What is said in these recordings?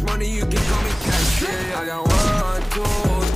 you can call me cashier. I got one, two,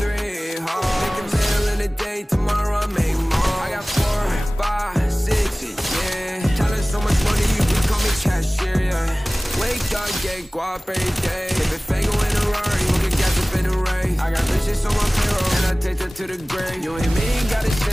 three, ho. Make a meal in a day, tomorrow I make more. I got four, five, six, yeah. Telling so much money, you can call me cashier, yeah. Wake up, get guap every day. If it fango in a Rari, you can gas up in the rain. I got bitches on my payroll, and I take that to the grave. You and me ain't gotta same.